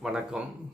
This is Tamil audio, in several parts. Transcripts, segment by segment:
வணக்கம்.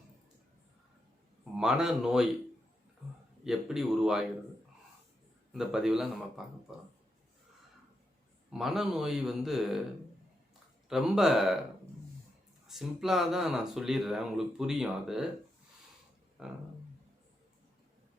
மனநோய் எப்படி உருவாகிறது? இந்த பதிவில் நம்ம பார்க்க போகிறோம் மனநோய் வந்து ரொம்ப சிம்பிளாக தான் நான் சொல்லிடுறேன். உங்களுக்கு புரியும் அது.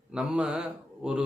நம்ம ஒரு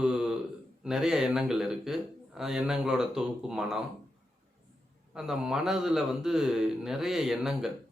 நிறைய எண்ணங்கள் இருக்குது எண்ணங்களோட தொகுப்பு மனம். அந்த மனதில் வந்து நிறைய எண்ணங்கள்.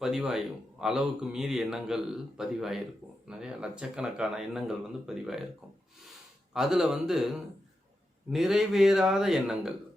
பதிவாகும் அளவுக்கு மீறி எண்ணங்கள் பதிவாயிருக்கும். நிறைய லட்சக்கணக்கான எண்ணங்கள் வந்து பதிவாயிருக்கும். அதில் வந்து நிறைவேறாத எண்ணங்கள்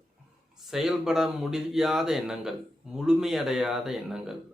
செயல்பட முடியாத எண்ணங்கள் முழுமையடையாத எண்ணங்கள்.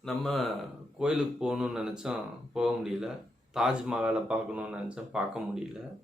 நம்ம கோயிலுக்கு போகணும்னு நினச்சோம் போக முடியல. தாஜ்மஹாலை பார்க்கணும்னு நினச்சோம் பார்க்க முடியல.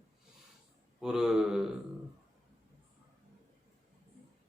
ஒரு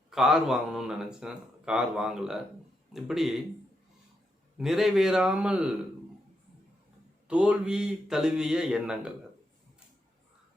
கார் வாங்கணும்னு நினச்சேன். கார் வாங்கலை. இப்படி நிறைவேறாமல் தோல்வி தழுவிய எண்ணங்கள்.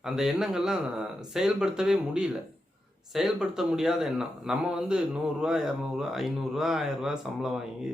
அந்த எண்ணங்கள்லாம் செயல்படுத்தவே முடியல. செயல்படுத்த முடியாத எண்ணம். நம்ம வந்து நூறுரூவா இரநூறுவா ஐநூறுரூவா ஆயிரரூவா சம்பளம் வாங்கி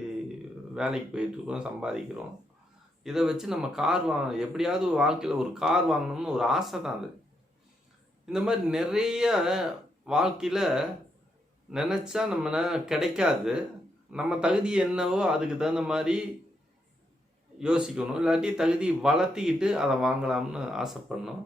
வேலைக்கு போயிட்டுருக்கோம் சம்பாதிக்கிறோம். இதை வச்சு நம்ம கார் வாங்க எப்படியாவது வாழ்க்கையில் ஒரு கார் வாங்கணும்னு ஒரு ஆசை தான் அது. இந்த மாதிரி நிறைய வாழ்க்கையில் நினச்சா நம்ம கிடைக்காது. நம்ம தகுதி என்னவோ அதுக்கு தகுந்த மாதிரி யோசிக்கணும். இல்லாட்டி தகுதி வளர்த்திக்கிட்டு அதை வாங்கலாம்னு ஆசைப்படணும்.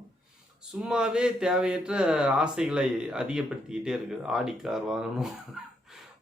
சும்மாவே தேவையற்ற ஆசைகளை அதிகப்படுத்திக்கிட்டே இருக்குது ஆடி கார் வாங்கணும்.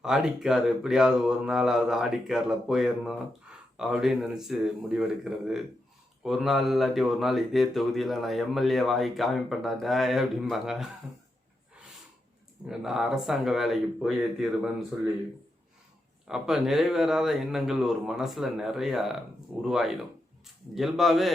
ஆடி கார் எப்படியாவது ஒரு நாளாவது ஆடி காரில் போயிடணும் அப்படின்னு நினச்சி முடிவெடுக்கிறது. ஒரு நாள் இல்லாட்டி ஒரு நாள் இதே தொகுதியில் நான் எம்எல்ஏ வாங்கி காமி பண்ணாட்டே அப்படிம்பாங்க. நான் அரசாங்க வேலைக்கு போய் தீருவேன்னு சொல்லி அப்போ நிறைவேறாத எண்ணங்கள் ஒரு மனசில் நிறையா உருவாயிடும் இயல்பாகவே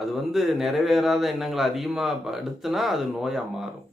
அது வந்து நிறைவேறாத எண்ணங்களை அதிகமாக படுத்துனா அது நோயாக மாறும்.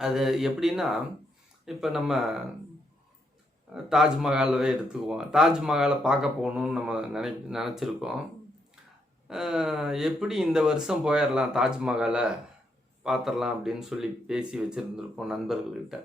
அது எப்படின்னா இப்போ நம்ம தாஜ்மஹாலவே எடுத்துக்குவோம். தாஜ்மஹாலை பார்க்க போகணும்னு நம்ம நினை நினச்சிருக்கோம். எப்படி இந்த வருஷம் போயிடலாம் தாஜ்மஹாலை? பார்த்துடலாம் அப்படின்னு சொல்லி பேசி வச்சுருந்துருப்போம் நண்பர்கள்கிட்ட.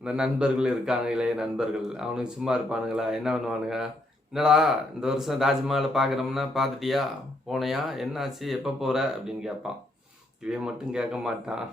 இந்த நண்பர்கள் இருக்கானுங்களே நண்பர்கள். அவனுக்கு சும்மா இருப்பானுங்களா? என்ன பண்ணுவானுங்க? என்னடா இந்த வருஷம் தாஜ்மஹாலை பார்க்குறோம்னா பார்த்துட்டியா? போனையா? என்னாச்சு? எப்போ போகிற அப்படின்னு கேட்பான். இவன் மட்டும் கேட்க மாட்டான்.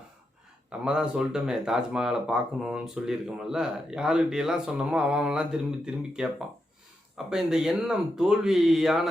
நம்ம தான் சொல்லிட்டோமே தாஜ்மஹாலை பார்க்கணும்னு சொல்லியிருக்கோம்ல. யாருக்கிட்டையெல்லாம் சொன்னோமோ அவன்லாம் திரும்பி திரும்பி கேட்பான். அப்போ இந்த எண்ணம் தோல்வியான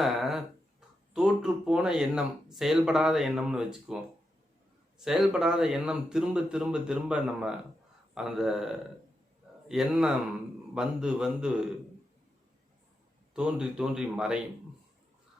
தோற்று போன எண்ணம் செயல்படாத எண்ணம்னு வச்சுக்குவோம். செயல்படாத எண்ணம் திரும்ப திரும்ப திரும்ப நம்ம அந்த எண்ணம் வந்து வந்து தோன்றி தோன்றி மறையும்.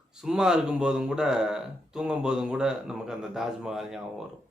சும்மா இருக்கும்போதும் கூட தூங்கும் போதும் கூட நமக்கு அந்த தாஜ்மஹால் ஞாபகம் வரும்.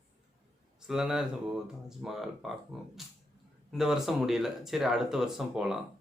சில நேரம் தாஜ்மஹால் பார்க்கணும். இந்த வருஷம் முடியல. சரி அடுத்த வருஷம் போகலாம்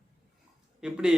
இப்படி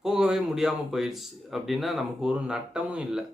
போகவே முடியாமல் போயிடுச்சு அப்படின்னா நமக்கு ஒரு நட்டமும் இல்லை.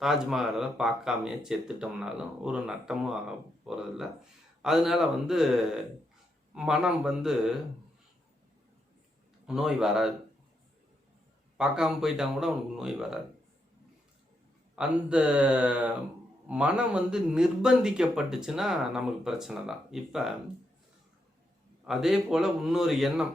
தாஜ்மஹாலை பார்க்காமையே செத்துட்டோம்னாலும் ஒரு நட்டமும் ஆக போகிறதில்ல அதனால வந்து மனம் வந்து நோய் வராது. பார்க்காம போயிட்டாங்க கூட அவனுக்கு நோய் வராது. அந்த மனம் வந்து நிர்பந்திக்கப்பட்டுச்சுன்னா நமக்கு பிரச்சனை தான். இப்போ அதே போல் இன்னொரு எண்ணம்.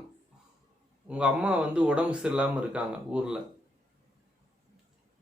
உங்கள் அம்மா வந்து உடம்பு சரியில்லாமல் இருக்காங்க ஊரில்.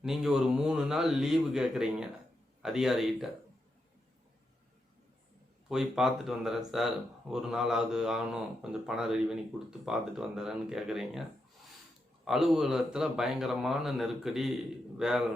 நீங்கள் ஒரு மூணு நாள் லீவு கேட்குறீங்க அதிகாரிகிட்ட. போய் பார்த்துட்டு வந்துடுறேன் சார். ஒரு நாளாவது ஆகணும். கொஞ்சம் பணம் ரெடி பண்ணி கொடுத்து பார்த்துட்டு வந்துடுறேன்னு கேட்குறீங்க. அலுவலகத்தில் பயங்கரமான நெருக்கடி வேலை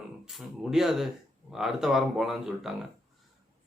முடியாது. அடுத்த வாரம் போகலான்னு சொல்லிட்டாங்க.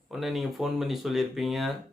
உடனே நீங்கள் ஃபோன் பண்ணி சொல்லியிருப்பீங்க.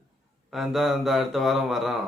இந்த இந்த அடுத்த வாரம் வரேன்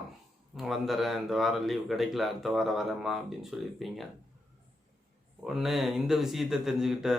வந்துடுறேன். இந்த வாரம் லீவ் கிடைக்கல. அடுத்த வாரம் வரேம்மா அப்படின்னு சொல்லியிருப்பீங்க. உடனே இந்த விஷயத்தை தெரிஞ்சுக்கிட்ட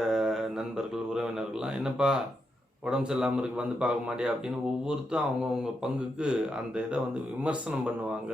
நண்பர்கள் உறவினர்கள்லாம் என்னப்பா உடம்பு சரியில்லாமல் இருக்கு வந்து பார்க்க மாட்டியா அப்படின்னு ஒவ்வொருத்தரும் அவங்கவுங்க பங்குக்கு அந்த இதை வந்து விமர்சனம் பண்ணுவாங்க.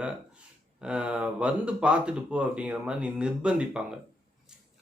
வந்து பார்த்துட்டு போ அப்படிங்கிற மாதிரி நீ நிர்பந்திப்பாங்க.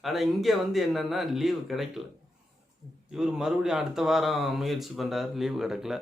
ஆனால் இங்கே வந்து என்னென்னா லீவு கிடைக்கல. இவர் மறுபடியும் அடுத்த வாரம் முயற்சி பண்ணுறாரு லீவு கிடைக்கல.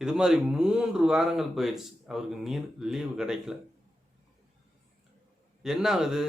இது மாதிரி மூன்று வாரங்கள் போயிடுச்சு. அவருக்கு நீர் லீவு கிடைக்கல. என்ன ஆகுது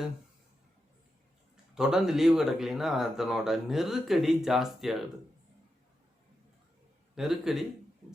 தொடர்ந்து லீவு கிடைக்கலைன்னா அதனோட நெருக்கடி ஜாஸ்தி ஆகுது. நெருக்கடி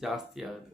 ஜாஸ்தியாகுது.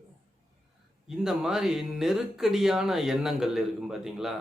இந்த மாதிரி நெருக்கடியான எண்ணங்கள் இருக்கும் பார்த்தீங்களா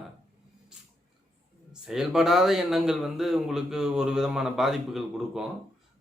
செயல்படாத எண்ணங்கள் வந்து உங்களுக்கு ஒரு விதமான பாதிப்புகள் கொடுக்கும்.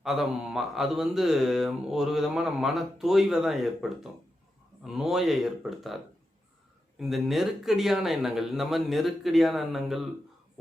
அதை ம அது வந்து ஒரு விதமான மன தோய்வை தான் ஏற்படுத்தும். நோயை ஏற்படுத்தாது. இந்த நெருக்கடியான எண்ணங்கள் இந்த மாதிரி நெருக்கடியான எண்ணங்கள்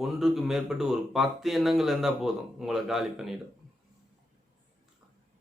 ஒன்றுக்கு மேற்பட்டு ஒரு பத்து எண்ணங்கள் இருந்தால் போதும் உங்களை காலி பண்ணிடும்.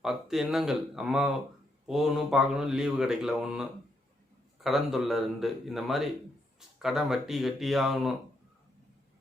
பத்து எண்ணங்கள் அம்மா போகணும் பார்க்கணும் லீவு கிடைக்கல ஒன்று கடன் தொல்லை ரெண்டு. இந்த மாதிரி கடன் வட்டி கட்டி ஆகணும்.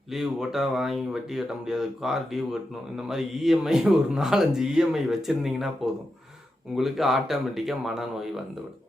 லீவு போட்டால் வாங்கி வட்டி கட்ட முடியாது. கார் லீவு கட்டணும். இந்த மாதிரி இஎம்ஐ ஒரு நாலஞ்சு இஎம்ஐ வச்சுருந்தீங்கன்னா போதும். உங்களுக்கு ஆட்டோமேட்டிக்காக மனநோய் வந்துவிடும்.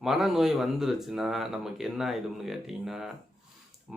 மனநோய் வந்துருச்சுன்னா நமக்கு என்ன ஆயிடும்னு கேட்டிங்கன்னா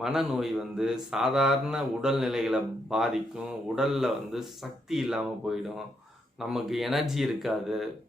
மனநோய் வந்து சாதாரண உடல்நிலைகளை பாதிக்கும். உடலில் வந்து சக்தி இல்லாமல் போயிடும். நமக்கு எனர்ஜி இருக்காது.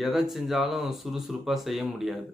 எதை செஞ்சாலும் சுறுசுறுப்பாக செய்ய முடியாது.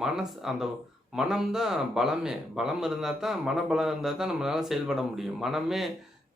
மனசு அந்த மனம்தான் பலமே. பலம் இருந்தால் தான் மனபலம் இருந்தால் தான் நம்மளால் செயல்பட முடியும். மனமே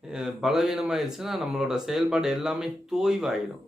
அஹ், பலவீனமாயிருச்சுன்னா நம்மளோட செயல்பாடு எல்லாமே தோய்வாயிடும்.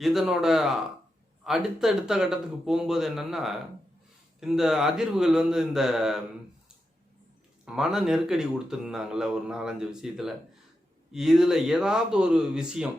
இதனோட அடுத்தடுத்த கட்டத்துக்கு போகும்போது என்னென்னா இந்த அதிர்வுகள் வந்து இந்த மன நெருக்கடி கொடுத்துருந்தாங்கல்ல ஒரு நாலஞ்சு விஷயத்தில். இதில் ஏதாவது ஒரு விஷயம்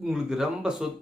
உங்களுக்கு ரொம்ப சொத்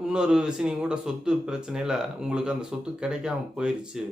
இன்னொரு விஷயம் கூட சொத்து பிரச்சனையில் உங்களுக்கு அந்த சொத்து கிடைக்காம போயிடுச்சு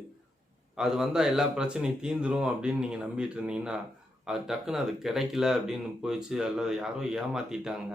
அது வந்தால் எல்லா பிரச்சனையும் தீந்துரும் அப்படின்னு நீங்கள் நம்பிட்டு இருந்தீங்கன்னா அது டக்குன்னு அது கிடைக்கல அப்படின்னு போயிடுச்சு அல்லது யாரோ ஏமாத்திட்டாங்க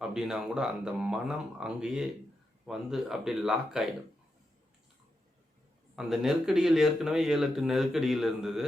அப்படின்னா கூட அந்த மனம் அங்கேயே வந்து அப்படியே லாக் ஆகிடும் அந்த நெருக்கடிகள் ஏற்கனவே ஏழு எட்டு நெருக்கடிகள் இருந்தது.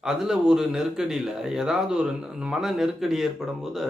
அதில் ஒரு நெருக்கடியில் ஏதாவது ஒரு மன நெருக்கடி ஏற்படும் போது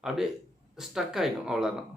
அப்படியே ஸ்டக் ஆகிடும் அவ்வளோதான்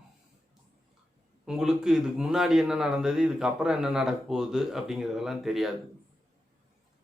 உங்களுக்கு இதுக்கு முன்னாடி என்ன நடந்தது இதுக்கு அப்புறம் என்ன நடக்க போகுது அப்படிங்கிறதெல்லாம் தெரியாது.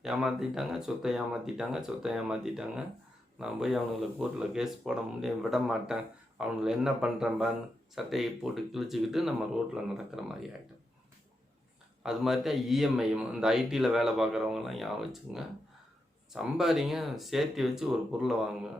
ஏமாற்றிட்டாங்க சொத்தை ஏமாற்றிட்டாங்க சொத்தை ஏமாற்றிட்டாங்க நான் போய் அவனுங்களை கோர்ட்டில் கேஸ் போட முடியும் விட மாட்டேன். அவனுங்களை என்ன பண்ணுறேன்பான்னு சட்டையை போட்டு கிழிச்சுக்கிட்டு நம்ம ரோட்டில் நடக்கிற மாதிரி ஆகிட்டோம் அது மாதிரி தான் இஎம்ஐயும் இந்த ஐடியில் வேலை பார்க்குறவங்கலாம் ஞாபகம் வச்சுங்க? சம்பாதிங்க சேர்த்து வச்சு ஒரு பொருளை வாங்குங்க.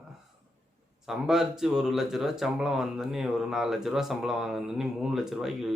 சம்பாரித்து ஒரு லட்ச ரூபா சம்பளம் வந்தோன்னே ஒரு நாலு லட்ச ரூபா சம்பளம் வாங்கினோடனே மூணு லட்ச ரூபாய்க்கு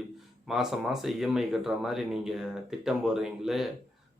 மாதம் மாதம் இஎம்ஐ கட்டுற மாதிரி நீங்கள் திட்டம் போடுறீங்களே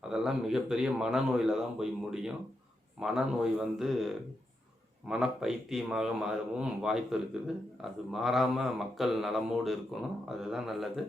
அதெல்லாம் மிகப்பெரிய மனநோயில் தான் போய் முடியும். மனநோய் வந்து மனப்பைத்தியமாக மாறவும் வாய்ப்பு இருக்குது. அது மாறாமல் மக்கள் நலமோடு இருக்கணும். அதுதான் நல்லது.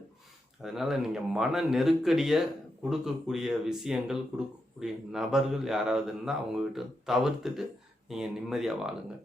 அதனால் நீங்கள் மன நெருக்கடியை கொடுக்கக்கூடிய விஷயங்கள் கொடுக்கக்கூடிய நபர்கள் யாராவது இருந்தால் அவங்கக்கிட்ட தவிர்த்துட்டு நீங்கள் நிம்மதியாக வாழுங்க.